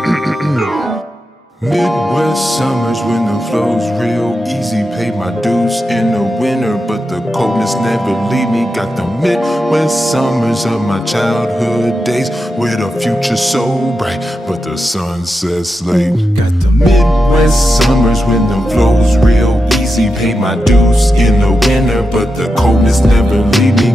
Midwest summers when the flow's real easy. Pay my dues in the winter, but the coldness never leave me. Got the Midwest summers of my childhood days, where the future so bright, but the sun sets late. Got the Midwest summers when the flow's real easy. Pay my dues in the winter, but the coldness never leave me.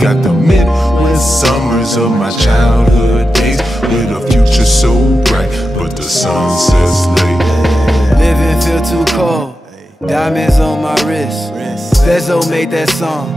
Got the Midwest summers of my childhood Diamonds on my wrist. Vezzo made that song.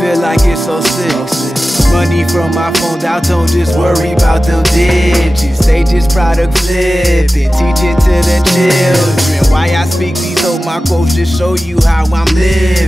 Feel like it's so sick. Money from my phone out, don't just worry about them digits. They just product flipping, teach it to the children. Why I speak these old my quotes just show you how I'm living.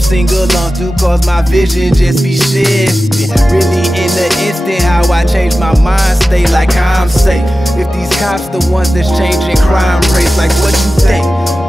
Them sing-alongs do cause my vision just be shifting. Really in the instant how I change my mind stay like I'm safe. If these cops the ones that's changing crime rates, like what you think?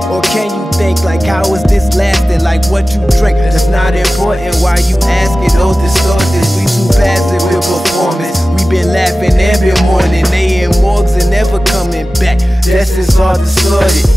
Or can you think like how is this lasting? Like what you drink? That's not important. Why you asking? Those distorted, we too passive with performance. We been laughing every morning. They in morgues and never coming back. That's just all distorted.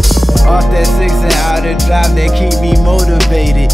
Off that six and out of drive that keep me motivated.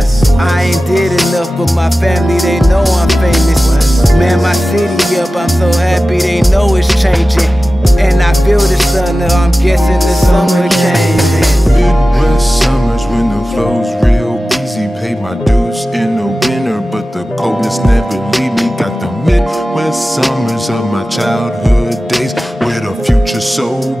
I ain't did enough, but my family they know I'm famous. Man, my city up, I'm so happy they know it's changing. And I feel the sun, I'm guessing the summer came in. Midwest summers when the flow's real easy. Pay my dues in the winter, but the coldness never leave me. Got the Midwest summers of my childhood days, where the future's so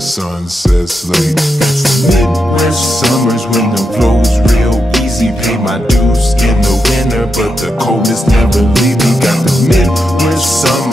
the sun sets late. It's Midwest summers when the flow's real easy. Pay my dues in the winter, but the coldness never leave me. Got the Midwest summers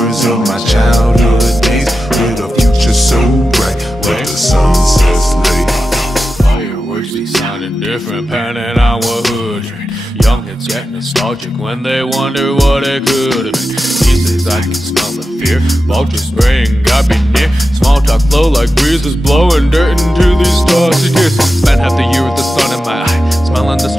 you're in. Get nostalgic when they wonder what it could have been. These days I can smell the fear. Vultures spraying, got me near. Small talk flow like breezes blowing dirt into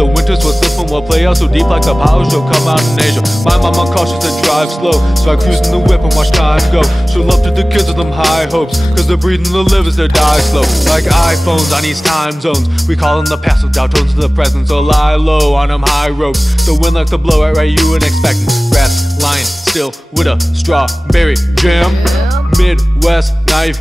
The winters was this one will play out so deep like the power show come out in Asia. My mama cautious and drive slow, so I cruise in the whip and watch time go. Show love to the kids with them high hopes, cause they're breathing the livers that die slow. Like iPhones on these time zones, we call in the past with tones to the present, so lie low on them high ropes. The wind like to blow at right you and expecting. Rats lying still with a strawberry jam. Midwest knife,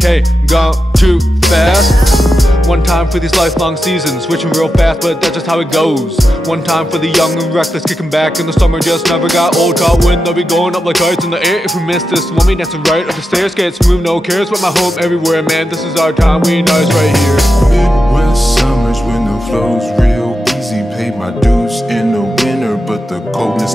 hey, gone too fast. One time for these lifelong seasons, switching real fast, but that's just how it goes. One time for the young and reckless, kicking back in the summer, just never got old. Caught wind, they'll be going up like kites in the air. If we miss this, want me dancing right up the stairs, get smooth, no cares. With my home everywhere, man, this is our time, we it's right here. Midwest summers when the flow's real easy. Pay my dues in the winter, but the coldness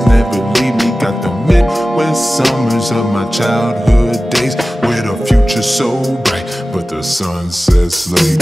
never leave me. Got the Midwest summers of my childhood days, the so bright, but the sun sets late.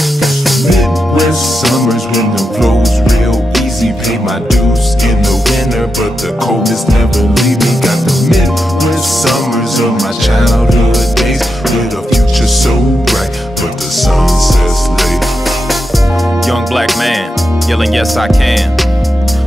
Midwest summers when the flow's real easy. Pay my dues in the winter, but the coldness never leave me. Got the Midwest summers of my childhood days, with a future so bright, but the sun sets late. Young black man, yelling yes I can.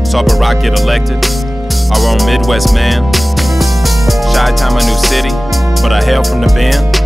Saw Barack get elected, our own Midwest man. Shy time a new city, but I hail from the band.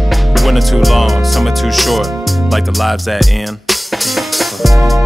Winter too long, summer too short, like the lives that end.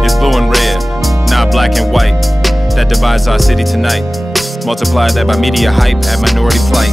It's blue and red, not black and white. That divides our city tonight. Multiply that by media hype at minority plight.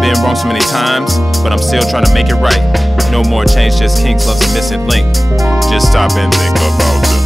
Been wrong so many times, but I'm still trying to make it right. No more change, just kinks, love's a missing link. Just stop and think about it.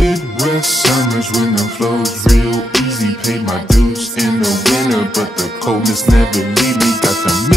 Midwest summers when the flow's real easy. Pay my dues in the winter, but the coldness never leave me. Got the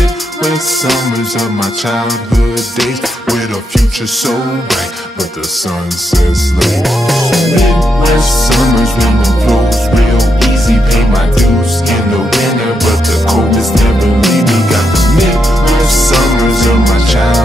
summers of my childhood days With a future so bright, but the sun sets late. Midwest summers when the flows real easy Pay my dues in the winter, but the coldness never leave me Got the Midwest summers of my childhood